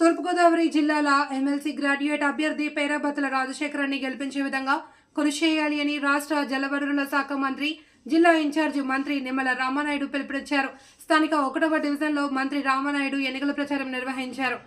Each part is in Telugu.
తూర్పుగోదావరి జిల్లాల ఎమ్మెల్సీ గ్రాడ్యుయేట్ అభ్యర్థి పేరాబతుల రాజశేఖరాన్ని గెలిపించే విధంగా కృషి చేయాలి అని రాష్ట్ర జలవనరుల శాఖ మంత్రి జిల్లా ఇన్ఛార్జి మంత్రి నిమ్మల రామానాయుడు పిలుపునిచ్చారు. స్థానిక ఒకటవ డివిజన్లో మంత్రి రామానాయుడు ఎన్నికల ప్రచారం నిర్వహించారు.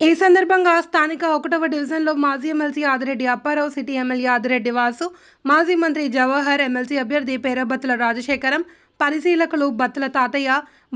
ఈ సందర్భంగా స్థానిక ఒకటవ డివిజన్లో మాజీ MLC Adireddy Apparao city MLA Adireddy Vasu మాజీ మంత్రి జవహర్ ఎమ్మెల్సీ అభ్యర్థి పేరబత్తుల రాజశేఖరం పరిశీలకులు బత్తుల తాతయ్య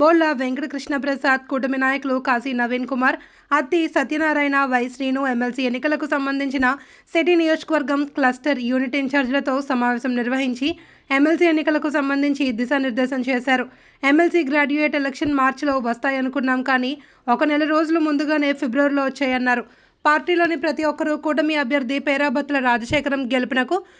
బోళ్ళ వెంకటకృష్ణ ప్రసాద్ కూటమి నాయకులు కాశీ నవీన్ కుమార్ అత్తి సత్యనారాయణ వై శ్రీను ఎమ్మెల్సీ ఎన్నికలకు సంబంధించిన సిటీ నియోజకవర్గం క్లస్టర్ యూనిట్ ఇన్ఛార్జీలతో సమావేశం నిర్వహించి ఎమ్మెల్సీ ఎన్నికలకు సంబంధించి దిశానిర్దేశం చేశారు. ఎమ్మెల్సీ గ్రాడ్యుయేట్ ఎలక్షన్ మార్చిలో వస్తాయనుకున్నాం కానీ ఒక నెల రోజులు ముందుగానే ఫిబ్రవరిలో వచ్చాయన్నారు. పార్టీలోని ప్రతి ఒక్కరూ కూటమి అభ్యర్థి పేరాబత్తుల రాజశేఖరం గెలుపునకు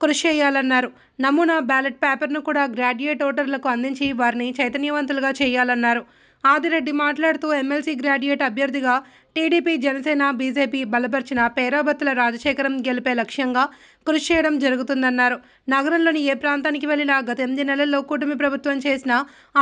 కృషి చేయాలన్నారు. నమూనా బ్యాలెట్ పేపర్ను కూడా గ్రాడ్యుయేట్ ఓటర్లకు అందించి వారిని చైతన్యవంతులుగా చేయాలన్నారు. ఆదిరెడ్డి మాట్లాడుతూ ఎమ్మెల్సీ గ్రాడ్యుయేట్ అభ్యర్థిగా టీడీపీ జనసేన బీజేపీ బలపరిచిన పేరాబత్తుల రాజశేఖరం గెలిపే లక్ష్యంగా కృషి చేయడం జరుగుతుందన్నారు. నగరంలోని ఏ ప్రాంతానికి వెళ్ళినా గత ఎనిమిది నెలల్లో కూటమి ప్రభుత్వం చేసిన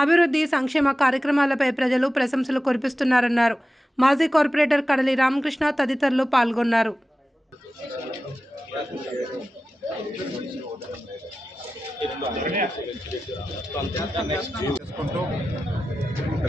అభివృద్ధి సంక్షేమ కార్యక్రమాలపై ప్రజలు ప్రశంసలు కురిపిస్తున్నారన్నారు. మాజీ కార్పొరేటర్ కడలి రామకృష్ణ తదితరులు పాల్గొన్నారు.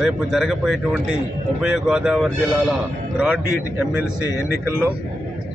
రేపు జరగబోయేటువంటి ఉభయ గోదావరి జిల్లాల గ్రాడ్యుయేట్ ఎమ్మెల్సీ ఎన్నికల్లో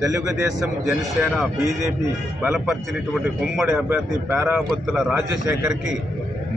తెలుగుదేశం జనసేన బీజేపీ బలపరిచినటువంటి ఉమ్మడి అభ్యర్థి పేరాబత్తుల రాజశేఖర్కి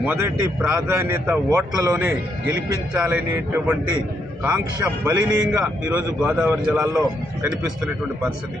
మొదటి ప్రాధాన్యత ఓట్లలోనే గెలిపించాలనేటువంటి కాంక్ష బలినీయంగా ఈరోజు గోదావరి జిల్లాల్లో కనిపిస్తున్నటువంటి పరిస్థితి.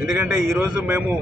ఎందుకంటే ఈరోజు మేము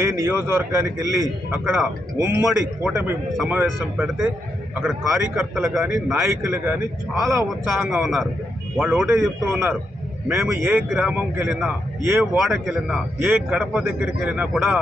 ఏ నియోజకవర్గానికి వెళ్ళి అక్కడ ఉమ్మడి కూటమి సమావేశం పెడితే అక్కడ కార్యకర్తలు కానీ నాయకులు కానీ చాలా ఉత్సాహంగా ఉన్నారు. వాళ్ళు ఒకటే చెప్తూ ఉన్నారు. మేము ఏ గ్రామంకి వెళ్ళినా ఏ వాడకి వెళ్ళినా ఏ గడప దగ్గరికి వెళ్ళినా కూడా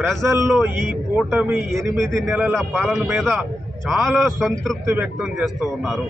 ప్రజల్లో ఈ కూటమి ఎనిమిది నెలల పాలన మీద చాలా సంతృప్తి వ్యక్తం చేస్తూ ఉన్నారు.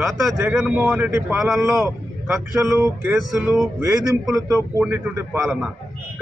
గత జగన్మోహన్ రెడ్డి పాలనలో కక్షలు కేసులు వేధింపులతో కూడినటువంటి పాలన.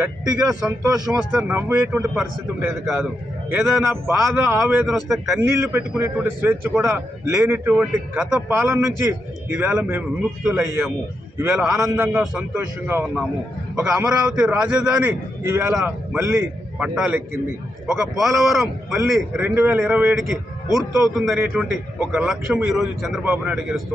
గట్టిగా సంతోషం వస్తే నవ్వేటువంటి పరిస్థితి ఉండేది కాదు. ఏదైనా బాధ ఆవేదన వస్తే కన్నీళ్ళు పెట్టుకునేటువంటి స్వేచ్ఛ కూడా లేనిటువంటి గత పాలన నుంచి ఈవేళ మేము విముక్తులయ్యాము. ఈవేళ ఆనందంగా సంతోషంగా ఉన్నాము. ఒక అమరావతి రాజధాని ఈవేళ మళ్ళీ పట్టాలెక్కింది. ఒక పోలవరం మళ్ళీ రెండు వేల ఇరవై ఏడుకి పూర్తవుతుందనేటువంటి ఒక లక్ష్యం ఈరోజు చంద్రబాబు నాయుడు గెలుస్తూ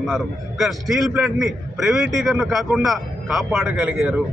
ఉన్నారు. ఒక స్టీల్ ప్లాంట్ని ప్రైవేటీకరణ కాకుండా కాపాడగలిగారు.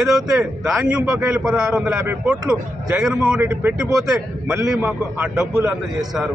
ఏదైతే ధాన్యం బకాయిలు పదహారు వందల యాభై కోట్లు జగన్మోహన్ రెడ్డి పెట్టిపోతే మళ్ళీ మాకు ఆ డబ్బులు అందజేశారు.